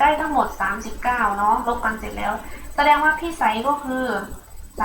ได้ทั้งหมด 39 เนาะลบกันเสร็จแล้ว แสดงว่าพี่ใสก็คือ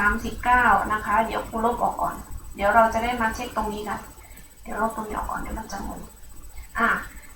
39 นะคะ เดี๋ยวครูลบออกก่อน เดี๋ยวเราจะได้มาเช็คตรงนี้กัน เดี๋ยวลบตรงนี้ออกก่อนเดี๋ยวเราจะงงอะ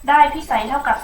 ได้พี่ใสเท่ากับ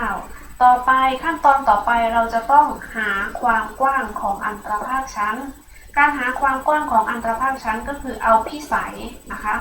39 ต่อไปขั้นตอนต่อไปเราจะต้องหาความกว้างของอันตรภาคชั้น การหาความกว้างของอันตรภาคชั้นก็คือเอาพี่ใสนะคะ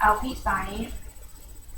เอาพี่ใส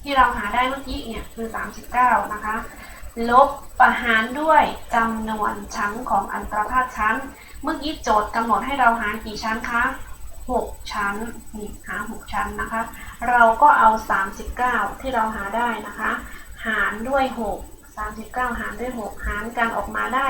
ที่เราหาได้เมื่อกี้เนี่ยคือ 39 นะคะ ลบประหารด้วยจำนวนชั้นของอันตรภาคชั้น เมื่อกี้โจทย์กำหนดให้เราหารกี่ชั้นคะ 6 ชั้นนี่หา 6 ชั้นนะคะ เราก็เอา 39 ที่เราหาได้นะคะ หารด้วย 6 39 หารด้วย 6 หารกันออกมาได้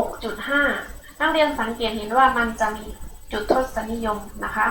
6.5 นักเรียนสังเกตเห็นว่ามันจะมีจุดทศนิยมนะคะ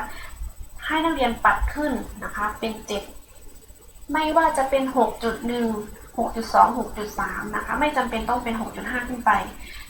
ให้นักเรียนปัดขึ้นนะคะเป็น 7 ไม่ว่าจะเป็น 6.1 6.2 6.3 นะคะ ไม่จำเป็นต้องเป็น 6.5 ขึ้นไป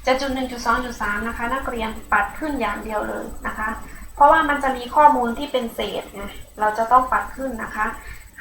จะจุด1จุด2จุด3นะคะ นักเรียนปัดขึ้นอย่างเดียวเลยนะคะ เพราะว่ามันจะมีข้อมูลที่เป็นเศษไงเราจะต้องปัดขึ้นนะคะ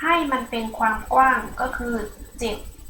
ให้มันเป็นความกว้างก็คือ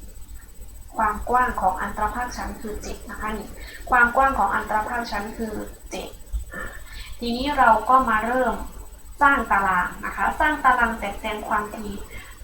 7ความกว้างของอันตรภาคชั้นคือ7นะคะนี่ความกว้างของอันตรภาคชั้นคือ7อะทีนี้เราก็มาเริ่มสร้างตารางนะคะ สร้างตารางแตกแจงความถี่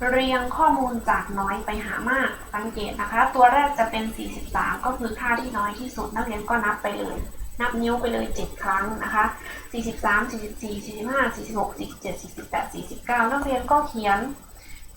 เรียงข้อมูลจากน้อยไปหามาก สังเกตนะคะ ตัวแรกจะเป็น 43 ก็คือค่าที่น้อยที่สุด นักเรียนก็นับไปเลย นับนิ้วไปเลย 7 ครั้งนะคะ 43 44 45 46 47 48 49 นักเรียนก็เขียน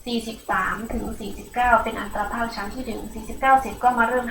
43 ถึง 49 เป็นอันตรภาคชั้นที่ 1 49 เสร็จก็มาเริ่ม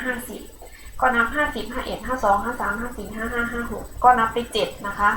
50 ก็นับ 50 51 52 53 54 55 56 ก็นับไป 7 นะคะ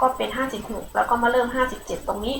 ก็เป็น 56 แล้วก็มาเริ่ม 57 ตรงนี้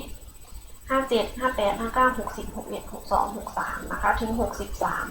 ห้าเจ็ดห้าแปดห้าเก้าหกสิบหกเอ็ดหกสองหกสามนะคะ ถึงหกสิบสาม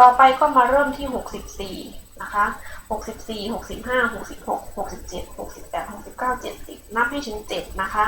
ต่อไปก็มาเริ่มที่หกสิบสี่นะคะหกสิบสี่หกสิบห้าหกสิบหกหกสิบเจ็ดหกสิบแปดหกสิบเก้าเจ็ดสิบนับให้ถึงเจ็ดนะคะ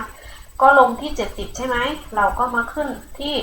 ก็ลงที่เจ็ดสิบใช่ไหม เราก็มาขึ้นที่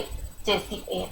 เจ็ดสิบเอ็ด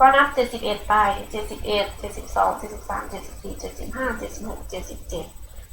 ก็นับเจ็ดสิบเอ็ดไปเจ็ดสิบเอ็ดเจ็ดสิบสองเจ็ดสิบสามเจ็ดสิบสี่เจ็ดสิบห้าเจ็ดสิบหกเจ็ดสิบเจ็ด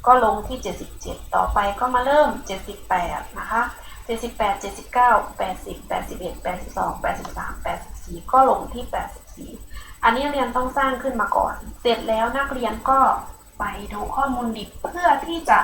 ก็ลงที่เจ็ดสิบเจ็ดต่อไปก็มาเริ่มเจ็ดสิบแปดนะคะ จ็ดสิบแปดเจ็ดสิบเก้าแปดสิบแปดสิบเอ็ดแปดสิบสองแปดสิบสามแปดสิบสี่ก็ลงที่แปดสิบสี่อันนี้เรียนต้องสร้างขึ้นมาก่อน เสร็จแล้วนักเรียนก็ไปดูข้อมูลดิบเพื่อที่จะ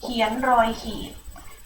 เขียนรอยขีด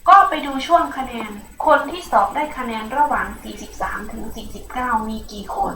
ก็ไปดูช่วงคะแนน คนที่สอบได้คะแนนระหว่าง 43 ถึง 49 มีกี่คน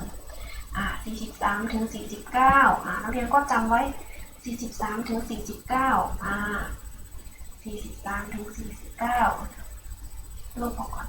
อ่า 43 ถึง 49 อ่า นักเรียนก็จำไว้ 43 ถึง 49 อ่า 43ถึง49ลบออกก่อน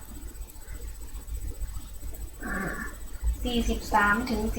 อ่า43ถึง49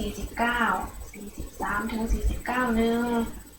43ถึง49หนึ่ง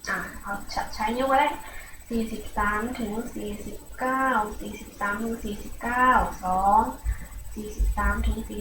อ่าเอาใช้นิ้วก็ได้43ถึง49 43ถึง49 2 43ถึง49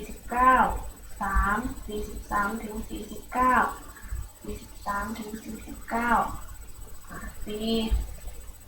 3 43ถึง49 43ถึง49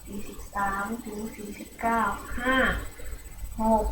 สี่สิบสามถึงสี่สิบเก้าห้าหก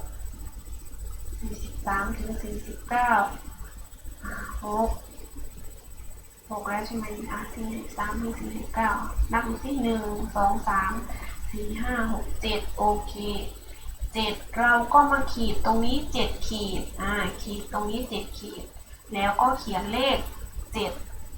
สี่สิบสามถึงสี่สิบเก้าหกหกแล้วใช่ไหมอะสี่สิบสามถึงสี่สิบเก้านับที่หนึ่งสองสามสี่ห้าหกเจ็ดโอเคเจ็ดเราก็มาขีดตรงนี้เจ็ดขีดอ่าขีดตรงนี้เจ็ดขีด แล้วก็เขียนเลขเจ็ด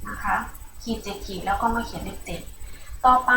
นะคะขีดเจ็ดขีดแล้วก็มาเขียนเลขเจ็ดต่อไป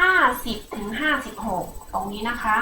ห้าสิบถึงห้าสิบหกตรงนี้นะคะ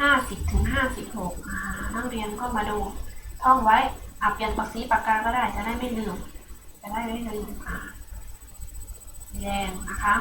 ห้าสิบถึงห้าสิบหกนักเรียนก็มาดูท่องไว้อาเปลี่ยนปากสีปากกาก็ได้จะได้ไม่ลืมจะได้ไม่ลืมอ่าแยงนะคะ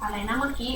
อะไรนะเมื่อกี้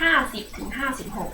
ห้าสิบถึงห้าสิบหก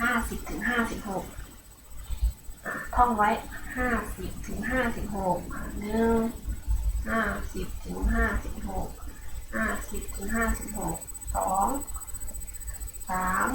ห้าสิบถึงห้าสิบหกท่องไว้ห้าสิบถึงห้าสิบหกหนึ่งห้าสิบถึงห้าสิบหก ง56สองสาม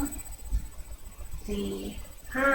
สี่ห้า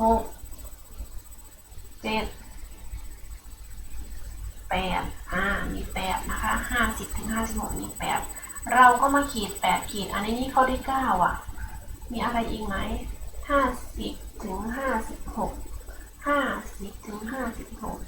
หกเจ็ดแปดอ่ามีแปดนะคะห้าสิบถึงห้าสิบหกมีแปดเราก็มาขีดแปดขีด อันนี้นี่เขาได้เก้าอะ มีอะไรอีกไหมห้าสิบถึงห้าสิบหกห้าสิบถึงห้าสิบหก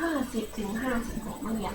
ห้า สิบถึงห้าสิบหกนักเรียน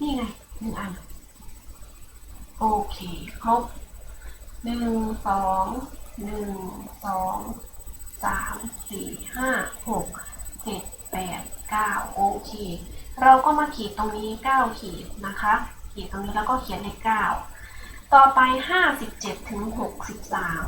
นี่ไงหนึ่งอัน โอเค ครบหนึ่งสองหนึ่งสองสามสี่ห้าหกเจ็ดแปดเก้าโอเค เราก็มาขีดตรงนี้เก้าขีดนะคะ ขีดตรงนี้แล้วก็เขียนเลขเก้าต่อไปห้าสิบเจ็ดถึงหกสิบสาม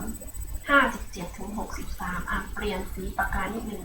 ห้าสิบเจ็ดถึงหกสิบสามอะเปลี่ยนสีปากกานิดนึง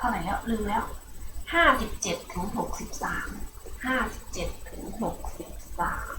เท่าไหร่แล้วลืมแล้วห้าสิบเจ็ดถึงหกสิบสามห้าสิบเจ็ดถึงหกสิบสาม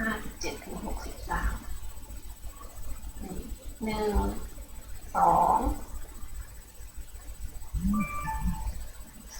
ห้าสิบเจ็ดถึงหกสิบสามหนึ่งสอง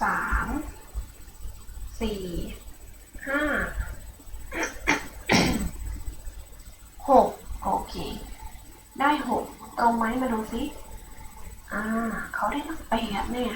สามสี่ห้าหกโอเค ได้หกตรงไหมมาดูสิ อ่า เขาได้ตั้งแปดเนี่ย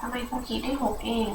ทำไมครูขีดได้หกเอง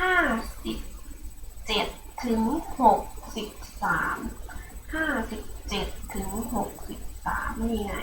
ห้าสิบเจ็ดถึงหกสิบสามห้าสิบเจ็ดถึงหกสิบสามนี่ไง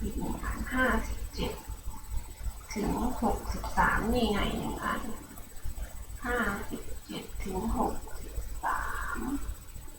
อีกหนึ่งอันห้าสิบเจ็ดถึงหกสิบสามนี่ไงหนึ่งอันห้าสิบเจ็ดถึงหกสิบสาม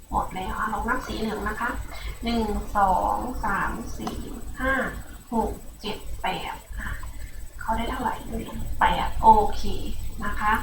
หมดแล้วลองนับสีเหลืองนะคะหนึ่งสองสามสี่ห้า กเจ็ดแปดอะเขาได้เท่าไหร่ดูดิแปดโอเคนะคะ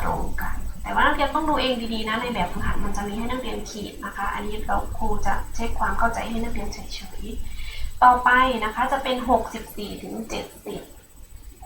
ตรงกัน แต่ว่านักเรียนต้องดูเองดีๆนะในแบบฝึกหัดมันจะมีให้นักเรียนขีดนะคะ อันนี้เราครูจะเช็คความเข้าใจให้นักเรียนเฉยๆต่อไปนะคะจะเป็นหกสิบสี่ถึงเจ็ดสิบ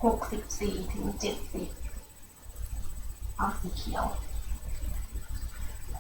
หกสิบสี่ถึงเจ็ดสิบเอาสีเขียว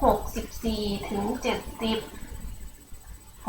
หกสิบสี่ถึงเจ็ดสิบ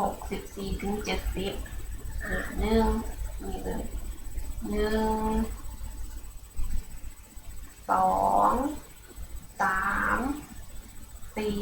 หกสิบสี่ถึงเจ็ดสิบ หนึ่งนี่เลยหนึ่งสองสามสี่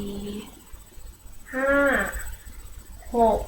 ห้าหก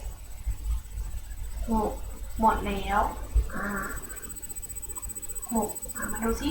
หกหมดแล้วอ่าหกมาดูสิ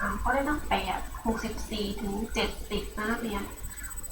อ่าเขาได้ตั้งแปดหกสิบสี่ถึงเจ็ดสิบนะเรียน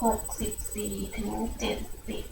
หกสิบสี่ถึงเจ็ดสิบ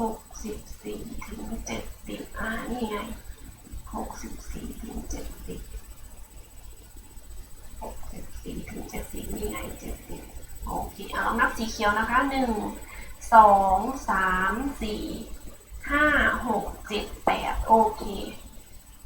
หกสิบสี่ถึงเจ็ดสิบอ่านี่ไงหกสิบสี่ถึงเจ็ดสิบหกสิบสี่ถึงเจ็ดสิบนี่ไงเจ็ดสิบโอเคเอาลองนับสีเขียวนะคะหนึ่งสองสามสี่ห้าหกเจ็ดแปดโอเค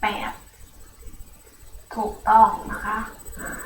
แปดถูกต้องนะคะ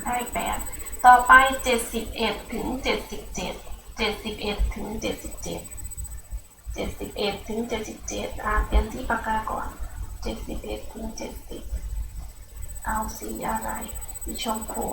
ได้แปดต่อไปเจ็ดสิบเอ็ดถึงเจ็ดสิบเจ็ดเจ็ดสิบเอ็ดถึงเจ็ดสิบเจ็ด เจ็ดสิบเอ็ดถึงเจ็ดสิบเจ็ดอ่าเปลี่ยนที่ปากกาก่อนเจ็ดสิบเอ็ดถึงเจ็ดสิบเอาสีอะไรสีชมพู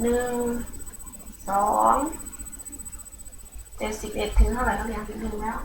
หนึ่งสองเจ็ดสิบเอ็ดถึงเท่าไหร่เราเรียนถึงหนึ่งแล้ว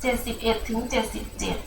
เจ็ดสิบเอ็ดถึงเจ็ดสิบเจ็ด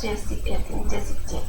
เจ็ดสิบเอ็ดถึงเจ็ดสิบเจ็ด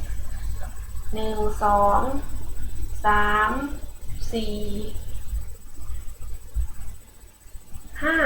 หนึ่งสองสาม สี่ห้า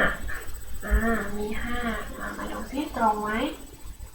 อ่า มีห้าอ่ามาดูที่ตรงไหม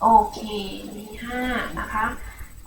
โอเค มีห้านะคะ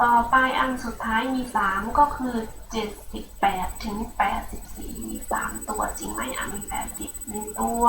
ต่อไปอันสุดท้ายมีสามก็คือเจ็ดสิบแปดถึงแปดสิบสี่มีสามตัวจริงไหมอะมีแปดสิบหนึ่งตัว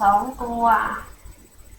สองตัว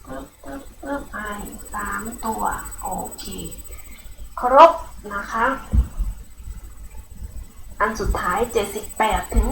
ปึ๊บปึ๊บปึ๊บไอสามตัว โอเค ครบนะคะ อันสุดท้าย 78 ถึง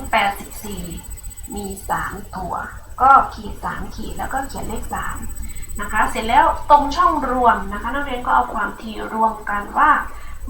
84 มี 3 ตัว ก็ขีด 3 ขีดแล้วก็เขียนเลข 3 นะคะ เสร็จแล้วตรงช่องรวมนะคะ นักเรียนก็เอาความถี่รวมกันว่า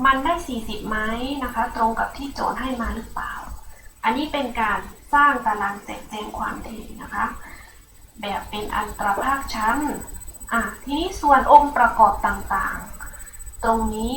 มันได้ 40 ไหมนะคะ ตรงกับที่โจทย์ให้มาหรือเปล่า อันนี้เป็นการสร้างตารางเสร็จแจงความถี่นะคะ แบบเป็นอันตรภาคชั้นอะทีนี้ส่วนองค์ประกอบต่างๆ ตรงนี้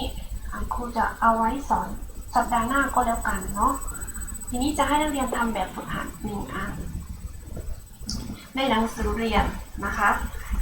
ครูจะเอาไว้สอน สัปดาห์หน้าก็แล้วกันเนาะทีนี้จะให้นักเรียนทำแบบฝึกหัดหนึ่งอันในหนังสือเรียนนะคะ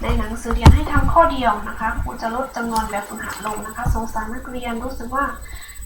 ในหนังสือเรียนให้ทำข้อเดียวนะคะครูจะลดจำนวนแบบฝึกหัดลงนะคะ สงสารนักเรียนรู้สึกว่า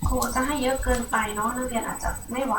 ครูจะให้เยอะเกินไปเนาะนักเรียนอาจจะไม่ไหว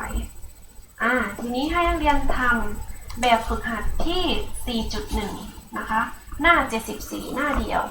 อ่าทีนี้ให้นักเรียนทำแบบฝึกหัดที่ 4.1 นะคะ หน้า 74 หน้าเดียว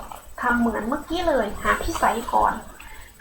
ทำเหมือนเมื่อกี้เลย หาพิสัยก่อน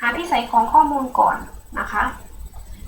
หาพิสัยของข้อมูลก่อน นะคะ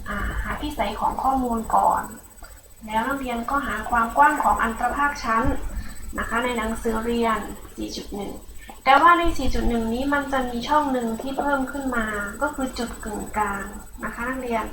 อ่าหาพิสัยของข้อมูลก่อน แล้วนักเรียนก็หาความกว้างของอันตรภาคชั้นนะคะ ในหนังสือเรียน 4.1 แต่ว่าใน 4.1 นี้มันจะมีช่องหนึ่งที่เพิ่มขึ้นมา ก็คือจุดกึ่งกลางนะคะนักเรียน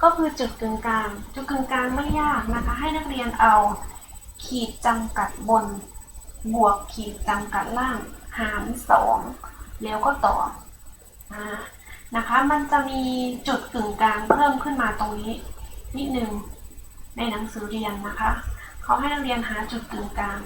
ก็ก็คือจุดกึ่งกลาง จุดกึ่งกลางไม่ยากนะคะ ให้นักเรียนเอาขีดจำกัดบน บวกขีดจำกัดล่าง หารสอง แล้วก็ต่ออ่า นะคะ มันจะมีจุดกึ่งกลางเพิ่มขึ้นมาตรงนี้ นิดนึงในหนังสือเรียนนะคะเขาให้นักเรียนหาจุดกึ่งกลาง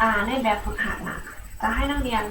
อ่าในแบบฝึกหัดนะจะให้นักเรียน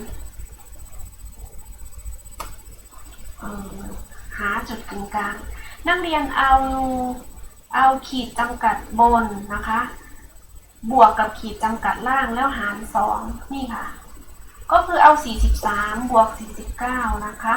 หาจุดกึ่งกลาง นักเรียนเอาเอาขีดจำกัดบนนะคะ บวกกับขีดจำกัดล่างแล้วหารสองนี่ค่ะ ก็คือเอา 43 บวก 49 นะคะ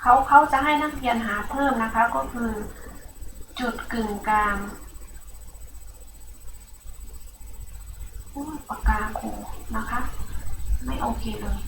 เขาเขาจะให้นักเรียนหาเพิ่มนะคะ ก็คือจุดกึ่งกลางอุ๊ยปากกาครูนะคะ ไม่โอเคเลย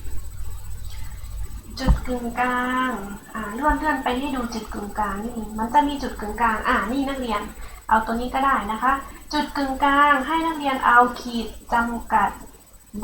จุดกึ่งกลางอ่าเลื่อนเลื่อนไปให้ดูจุดกึ่งกลางนี่มันจะมีจุดกึ่งกลางอ่านี่นักเรียน เอาตัวนี้ก็ได้นะคะ จุดกึ่งกลางให้นักเรียนเอาขีดจำกัด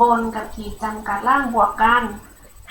บนกับขีดจำกัดล่างบวกกัน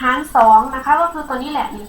หารสองนะคะก็คือตัวนี้แหละนี่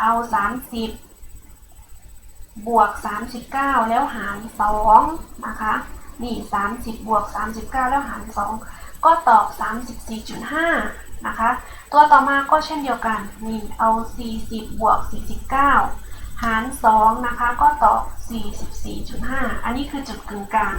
เอาสามสิบบวกสามสิบเก้าแล้วหารสองนะคะนี่สามสิบบวกสามสิบเก้าแล้วหารสองก็ตอบสามสิบสี่จุดห้า นะคะ ตัวต่อมาก็เช่นเดียวกัน นี่เอาสี่สิบวกสี่สิบเก้าหาร 2 นะคะ ก็ตอบ 44.5 อันนี้คือจุดกึ่งกลาง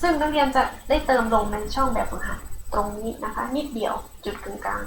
ซึ่งนักเรียนจะได้เติมลงในช่องแบบฝึกหัดตรงนี้นะคะ นิดเดียวจุดกึ่งกลาง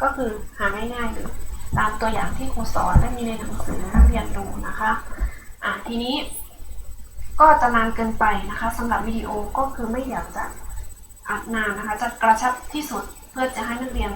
ก็คือหาง่ายๆเลยตามตัวอย่างที่ครูสอนและมีในหนังสือนักเรียนดูนะคะอะทีนี้ก็จะนานเกินไปนะคะสำหรับวิดีโอก็คือไม่อยากจะอัดนานนะคะ จะกระชับที่สุด เพื่อจะให้นักเรียน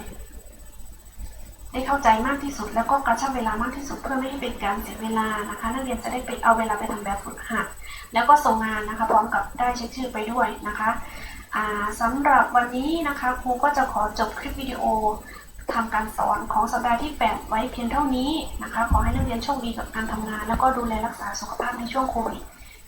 ได้เข้าใจมากที่สุด แล้วก็กระชับเวลามากที่สุดเพื่อไม่ให้เป็นการเสียเวลานะคะ นักเรียนจะได้ไปเอาเวลาไปทำแบบฝึกหัดแล้วก็ส่งงานนะคะ พร้อมกับได้เช็คชื่อไปด้วยนะคะอ่าสำหรับวันนี้นะคะครูก็จะขอจบคลิปวิดีโอทำการสอนของสัปดาห์ที่ 8 ไว้เพียงเท่านี้นะคะ ขอให้นักเรียนโชคดีกับการทำงาน แล้วก็ดูแลรักษาสุขภาพในช่วงโควิด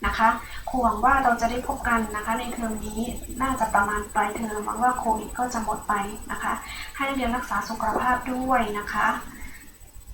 นะคะครูหวังว่าเราจะได้พบกันนะคะ ในเทอมนี้น่าจะประมาณปลายเทอมหวังว่าโควิดก็จะหมดไปนะคะ ให้นักเรียนรักษาสุขภาพด้วยนะคะ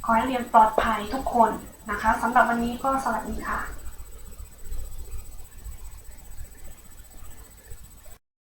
ขอให้นักเรียนปลอดภัยทุกคนนะคะสำหรับวันนี้ก็สวัสดีค่ะ